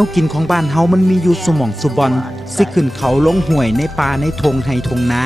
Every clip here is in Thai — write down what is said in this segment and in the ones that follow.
วกินของบ้านเฮามันมีอยู่สมองสุบอนสิขึ้นเขาลงห้วยในป่าในทงไฮทงนา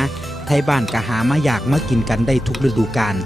ไทยบ้านก็หามาอยากมากินกันได้ทุกฤดูกาล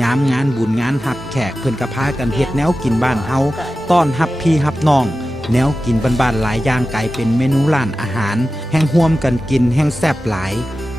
ยามงานบุญงานหับแขกเพิ่อนก็พากันเฮ็ดแนวกินบ้านเฮาต้อนรับพี่รับน้อง แนวกินบ้านๆหลายอย่างกลายเป็นเมนูร้านอาหาร แห่งห่วมกันกินแห่งแซ่บหลาย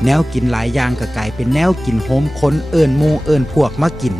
แนวกินหลายอย่างก็กลายเป็นแนวกินโฮมคนเอิ้นหมู่เอิ้นพวกมากิน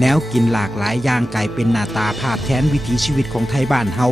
แนวกินหลากหลายอย่างกลายเป็นหน้าตาภาพแทนวิถีชีวิตของไทยบ้านเฮา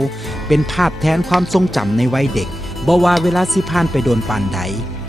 เป็นภาพแทนความทรงจำในวัยเด็กบ่ว่าเวลาสิผ่านไปโดนปานใด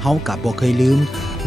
เฮากับบ่เคยลืม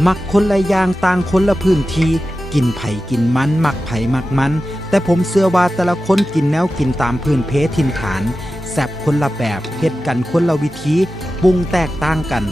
มักคนละอย่างต่างคนละพื้นที่กินไผกินมันมักไผมักมัน แต่ผมเชื่อว่าแต่ละคนกินแนวกินตามพื้นเพถิ่นฐานแซบคนละแบบเฮ็ดกันคนละวิธีปรุงแตกต่างกัน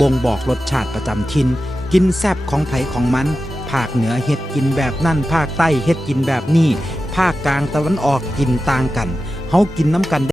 บ่งบอกรสชาติประจำถิ่นกินแซบของไผของมัน ภาคเหนือเฮ็ดกินแบบนั่นภาคใต้เฮ็ดกินแบบนี้ภาคกลางตะวันออกกินต่างกันเฮากินน้ำกัน